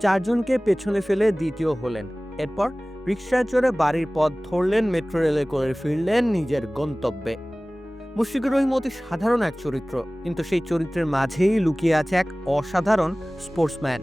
চারজনকে পেছনে ফেলে দ্বিতীয় হলেন। এরপর রিকশায় চড়ে বাড়ির পথ ধরলেন, মেট্রো রেলে করে ফিরলেন নিজের গন্তব্যে। মুশফিকুর রহিম অতি সাধারণ এক চরিত্র, কিন্তু সেই চরিত্রের মাঝেই লুকিয়ে আছে এক অসাধারণ স্পোর্টসম্যান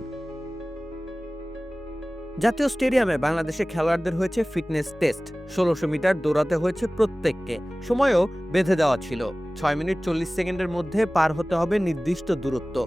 জাতীয় স্টেডিয়ামে বাংলাদেশে খেলোয়াড়দের হয়েছে ফিটনেস টেস্ট ষোলোশো মিটার দৌড়াতে হয়েছে প্রত্যেককে। সময়ও বেঁধে দেওয়া ছিল। ছয় মিনিট চল্লিশ সেকেন্ডের মধ্যে পার হতে হবে নির্দিষ্ট দূরত্ব।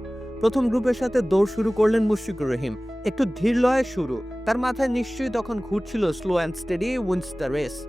প্রথম গ্রুপের সাথে দৌড় শুরু করলেন মুশফিকুর রহিম। একটু ধীর লয়ে শুরু। তার মাথায় নিশ্চয়ই তখন ঘুরছিল slow and steady wins the race.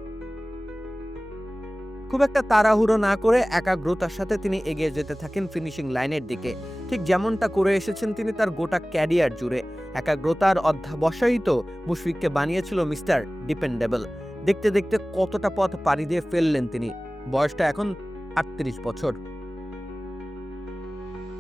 খুব একটা তাড়াহুড়ো না করে একাগ্রতার সাথে তিনি এগিয়ে যেতে থাকেন ফিনিশিং লাইনের দিকে। ঠিক যেমনটা করে এসেছেন তিনি তার গোটা ক্যারিয়ার জুড়ে। একাগ্রতার অধ্যাবসায়ই তো মুশফিককে বানিয়েছিল মিস্টার ডিপেন্ডেবল। দেখতে দেখতে কতটা পথ পাড়ি দিয়ে ফেললেন তিনি। বয়সটা এখন আটত্রিশ বছর।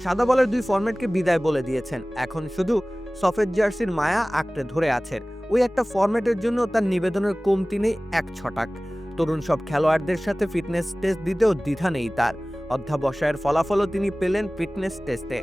সাদা বলের দুই ফরম্যাটকে বিদায় বলে দিয়েছেন। এখন শুধু সফেদ জার্সির মায়া আঁকড়ে ধরে আছেন। ওই একটা ফরম্যাটের জন্য তার নিবেদনের কমতি নেই এক ছটাক। তরুণ সব খেলোয়াড়দের সাথে ফিটনেস টেস্ট দিতেও দ্বিধা নেই তার। অধ্যাবসায়ের ফলাফলও তিনি পেলেন ফিটনেস টেস্টে।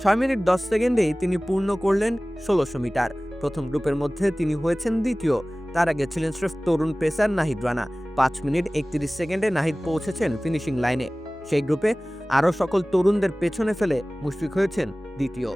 ছয় মিনিট দশ সেকেন্ডেই তিনি পূর্ণ করলেন ষোলোশো মিটার। প্রথম গ্রুপের মধ্যে তিনি হয়েছেন দ্বিতীয়। তার আগে ছিলেন স্রেফ তরুণ পেসার নাহিদ রানা। পাঁচ মিনিট একত্রিশ সেকেন্ডে নাহিদ পৌঁছেছেন ফিনিশিং লাইনে। সেই গ্রুপে আরও সকল তরুণদের পেছনে ফেলে মুশফিক হয়েছেন দ্বিতীয়।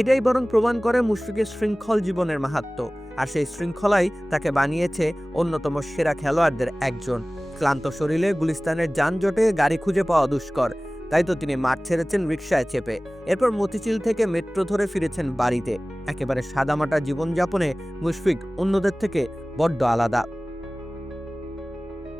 এটাই বরং প্রমাণ করে মুশফিকের শৃঙ্খল জীবনের মাহাত্ম্য আর সেই শৃঙ্খলাই তাকে বানিয়েছে অন্যতম সেরা খেলোয়াড়দের একজন। ক্লান্ত শরীরে গুলিস্তানের যানজটে গাড়ি খুঁজে পাওয়া দুষ্কর, তাই তো তিনি মাঠ ছেড়েছেন রিকশায় চেপে। এরপর মতিঝিল থেকে মেট্রো ধরে ফিরেছেন বাড়িতে। একেবারে সাদামাটা জীবনযাপনে মুশফিক অন্যদের থেকে বড্ড আলাদা।